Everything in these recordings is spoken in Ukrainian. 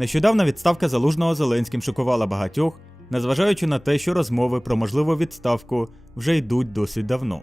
Нещодавна відставка залужного Зеленським шокувала багатьох, незважаючи на те, що розмови про можливу відставку вже йдуть досить давно.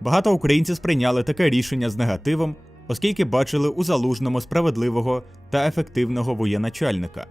Багато українців сприйняли таке рішення з негативом, оскільки бачили у залужному справедливого та ефективного воєначальника.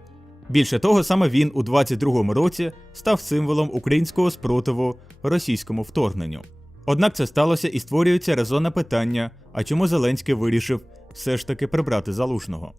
Більше того, саме він у 22-му році став символом українського спротиву російському вторгненню. Однак це сталося і створюється резонне питання: а чому Зеленський вирішив все ж таки прибрати залужного?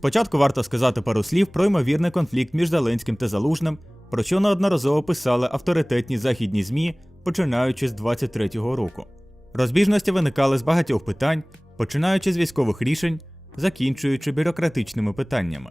Спочатку варто сказати пару слів про ймовірний конфлікт між Зеленським та Залужним, про що неодноразово писали авторитетні західні ЗМІ, починаючи з 23-го року. Розбіжності виникали з багатьох питань, починаючи з військових рішень, закінчуючи бюрократичними питаннями.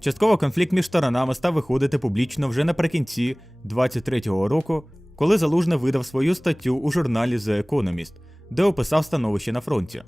Частково конфлікт між сторонами став виходити публічно вже наприкінці 23-го року, коли Залужний видав свою статтю у журналі The Economist, де описав становище на фронті.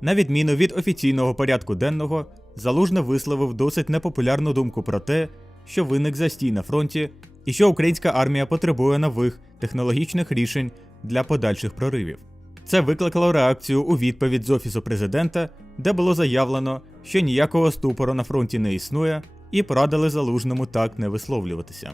На відміну від офіційного порядку денного, Залужний висловив досить непопулярну думку про те, що виник застій на фронті і що українська армія потребує нових технологічних рішень для подальших проривів. Це викликало реакцію у відповідь з офісу президента, де було заявлено, що ніякого ступору на фронті не існує, і порадили залужному так не висловлюватися.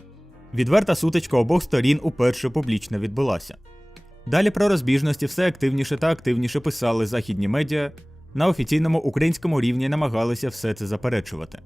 Відверта сутичка обох сторін уперше публічно відбулася. Далі про розбіжності все активніше та активніше писали західні медіа, на офіційному українському рівні намагалися все це заперечувати.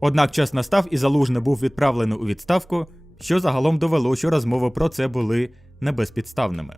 Однак час настав і залужний був відправлений у відставку, що загалом довело, що розмови про це були не безпідставними.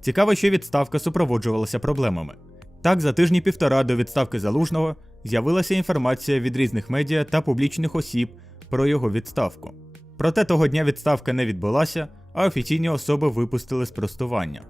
Цікаво, що відставка супроводжувалася проблемами. Так, за тижні півтора до відставки залужного з'явилася інформація від різних медіа та публічних осіб про його відставку. Проте того дня відставка не відбулася, а офіційні особи випустили спростування.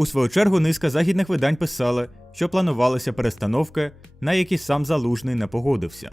У свою чергу низка західних видань писали, що планувалися перестановки, на які сам залужний не погодився.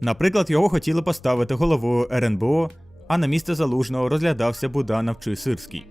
Наприклад, його хотіли поставити головою РНБО, а на місце залужного розглядався Буданов чи Сирський.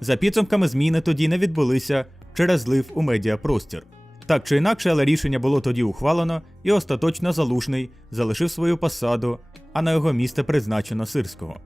За підсумками зміни тоді не відбулися через злив у медіапростір. Так чи інакше, але рішення було тоді ухвалено, і остаточно залужний залишив свою посаду, а на його місце призначено Сирського.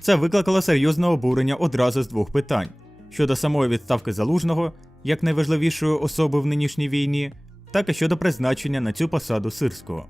Це викликало серйозне обурення одразу з двох питань: щодо самої відставки залужного, як найважливішої особи в нинішній війні, так і щодо призначення на цю посаду Сирського.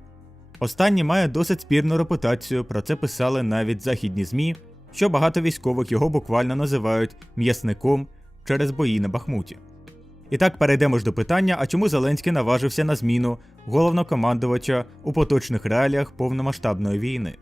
Останній має досить спірну репутацію, про це писали навіть західні ЗМІ, що багато військових його буквально називають м'ясником через бої на Бахмуті. І так перейдемо ж до питання, а чому Зеленський наважився на зміну головнокомандувача у поточних реаліях повномасштабної війни.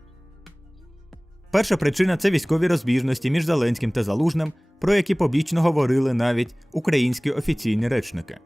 Перша причина це військові розбіжності між Зеленським та Залужним, про які публічно говорили навіть українські офіційні речники.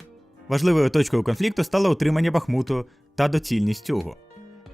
Важливою точкою конфлікту стало утримання Бахмуту та доцільність цього.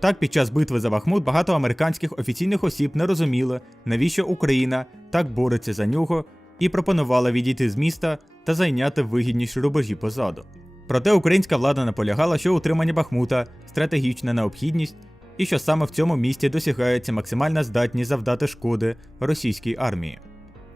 Так, під час битви за Бахмут багато американських офіційних осіб не розуміли, навіщо Україна так бореться за нього, і пропонувала відійти з міста та зайняти вигідніші рубежі позаду. Проте українська влада наполягала, що утримання Бахмута стратегічна необхідність, і що саме в цьому місті досягається максимальна здатність завдати шкоди російській армії.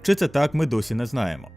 Чи це так, ми досі не знаємо.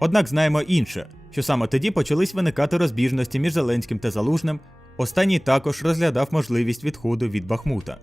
Однак знаємо інше, що саме тоді почались виникати розбіжності між Зеленським та Залужним. Останній також розглядав можливість відходу від Бахмута.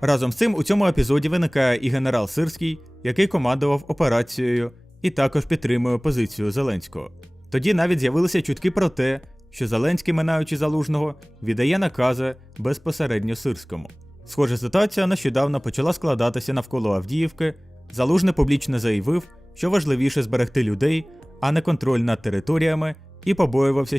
Разом з цим у цьому епізоді виникає і генерал Сирський, який командував операцією і також підтримує позицію Зеленського. Тоді навіть з'явилися чутки про те, що Зеленський, минаючи залужного, віддає накази безпосередньо Сирському. Схожа ситуація нещодавно почала складатися навколо Авдіївки. Залужний публічно заявив, що важливіше зберегти людей, а не контроль над територіями, і побоювався,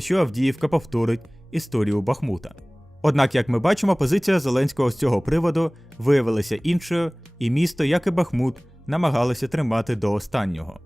що Авдіївка повторить історію Бахмута. Однак, як ми бачимо, позиція Зеленського з цього приводу виявилася іншою, і місто, як і Бахмут, намагалися тримати до останнього.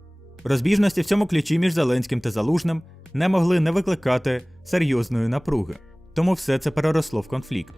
Розбіжності в цьому ключі між Зеленським та Залужним не могли не викликати серйозної напруги, тому все це переросло в конфлікт.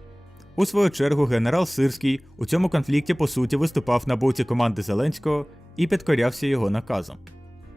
У свою чергу генерал Сирський у цьому конфлікті по суті виступав на боці команди Зеленського і підкорявся його наказам.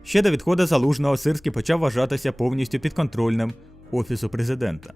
Ще до відходу залужного Сирський почав вважатися повністю підконтрольним Офісу президента.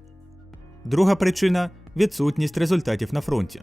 Друга причина відсутність результатів на фронті.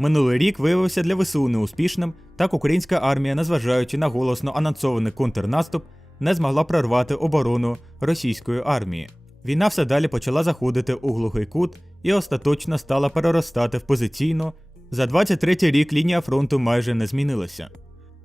Минулий рік виявився для ВСУ неуспішним, так українська армія, незважаючи на голосно анонсований контрнаступ, не змогла прорвати оборону російської армії. Війна все далі почала заходити у глухий кут і остаточно стала переростати в позиційну. За 23 рік лінія фронту майже не змінилася.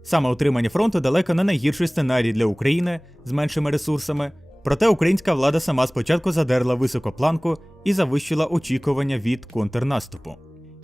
Саме утримання фронту далеко не найгірший сценарій для України з меншими ресурсами, проте українська влада сама спочатку задерла високу планку і завищила очікування від контрнаступу.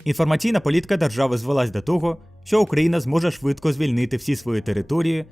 Інформаційна політика держави звелась до того, що Україна зможе швидко звільнити всі свої території,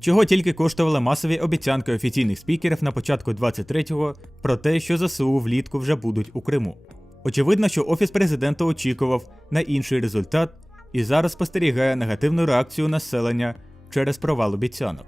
чого тільки коштували масові обіцянки офіційних спікерів на початку 23-го про те, що ЗСУ влітку вже будуть у Криму. Очевидно, що офіс президента очікував на інший результат і зараз спостерігає негативну реакцію населення через провал обіцянок.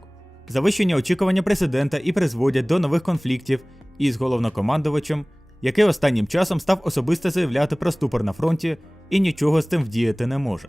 Завищені очікування президента і призводять до нових конфліктів із головнокомандувачем, який останнім часом став особисто заявляти про ступор на фронті і нічого з цим вдіяти не може.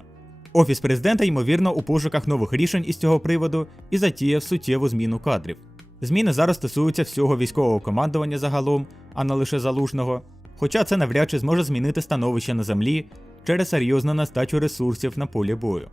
Офіс президента, ймовірно, у пошуках нових рішень із цього приводу і затіяв суттєву зміну кадрів. Зміни зараз стосуються всього військового командування загалом, а не лише залужного, хоча це навряд чи зможе змінити становище на землі через серйозну нестачу ресурсів на полі бою.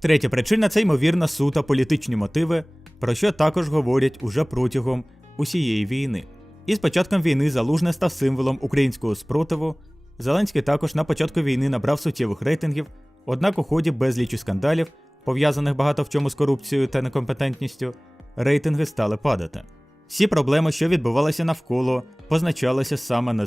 Третя причина це ймовірно суто політичні мотиви, про що також говорять уже протягом усієї війни. І з початком війни Залужний став символом українського спротиву. Зеленський також на початку війни набрав суттєвих рейтингів, однак у ході безлічі скандалів, пов'язаних багато в чому з корупцією та некомпетентністю, рейтинги стали падати. Всі проблеми, що відбувалися навколо, позначалися саме на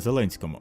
Зеленському.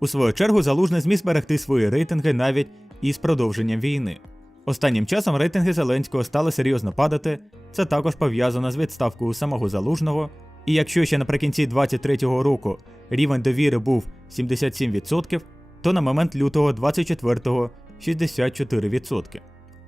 У свою чергу Залужний зміг зберегти свої рейтинги навіть із продовженням війни. Останнім часом рейтинги Зеленського стали серйозно падати, це також пов'язано з відставкою самого Залужного. І якщо ще наприкінці 23-го року рівень довіри був 77%, то на момент лютого 24-го 64%.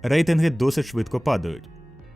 Рейтинги досить швидко падають.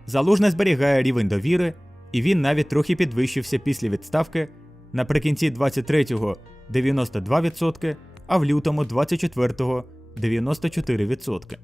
Залужний зберігає рівень довіри, і він навіть трохи підвищився після відставки. Наприкінці 23-го 92%, а в лютому 24-го 94%.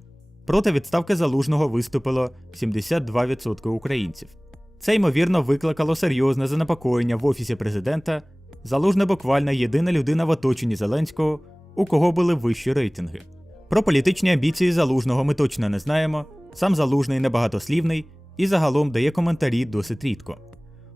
Проти відставки залужного виступило 72% українців. Це ймовірно викликало серйозне занепокоєння в офісі президента. Залужний буквально єдина людина в оточенні Зеленського, у кого були вищі рейтинги. Про політичні амбіції залужного ми точно не знаємо. Сам залужний небагатослівний і загалом дає коментарі досить рідко.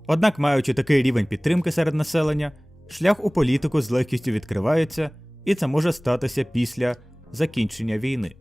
Однак, маючи такий рівень підтримки серед населення, шлях у політику з легкістю відкривається, і це може статися після закінчення війни.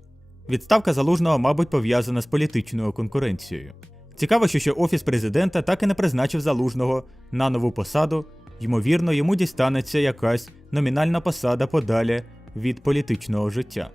Відставка залужного, мабуть, пов'язана з політичною конкуренцією. Цікаво, що ще офіс президента так і не призначив залужного на нову посаду, ймовірно, йому дістанеться якась номінальна посада подалі від політичного життя.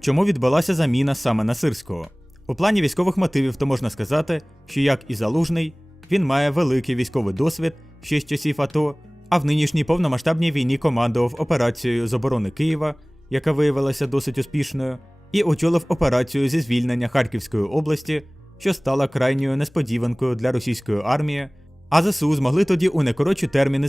Чому відбулася заміна саме на Сирського? У плані військових мотивів то можна сказати, що як і залужний, він має великий військовий досвід ще з часів АТО, а в нинішній повномасштабній війні командував операцією з оборони Києва, яка виявилася досить успішною, і очолив операцію зі звільнення Харківської області, що стала крайньою несподіванкою для російської армії, а ЗСУ змогли тоді у некоротші терміни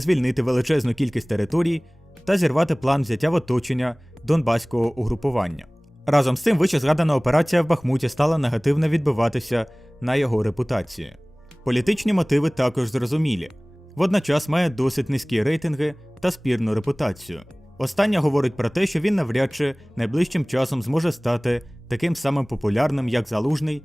звільнити величезну кількість територій та зірвати план взяття в оточення Донбаського угрупування. Разом з цим вище згадана операція в Бахмуті стала негативно відбиватися на його репутації. Політичні мотиви також зрозумілі. Водночас має досить низькі рейтинги та спірну репутацію. Остання говорить про те, що він навряд чи найближчим часом зможе стати таким самим популярним, як залужний,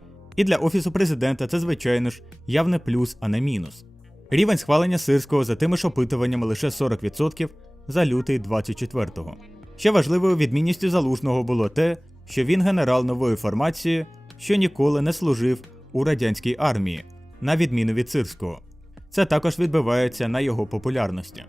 і для офісу президента це, звичайно ж, явне плюс, а не мінус. Рівень схвалення сирського за тими ж опитуваннями лише 40% за лютий 24-го. Ще важливою відмінністю залужного було те, що він генерал нової формації, що ніколи не служив у радянській армії, на відміну від сирського. Це також відбивається на його популярності.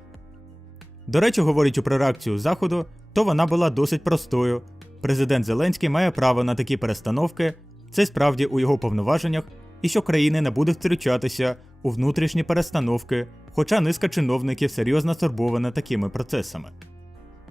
До речі, говорячи про реакцію Заходу, то вона була досить простою. Президент Зеленський має право на такі перестановки, це справді у його повноваженнях, і що країни не буде втручатися у внутрішні перестановки, хоча низка чиновників серйозно стурбована такими процесами.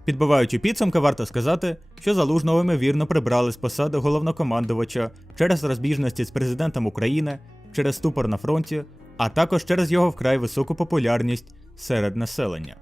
Підбиваючи підсумки, варто сказати, що залужного ймовірно прибрали з посади головнокомандувача через розбіжності з президентом України, через ступор на фронті, а також через його вкрай високу популярність серед населення.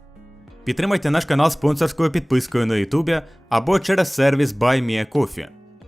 Підтримайте наш канал спонсорською підпискою на Ютубі або через сервіс BuyMeACoffee.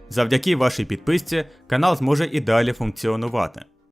Завдяки вашій підписці канал зможе і далі функціонувати.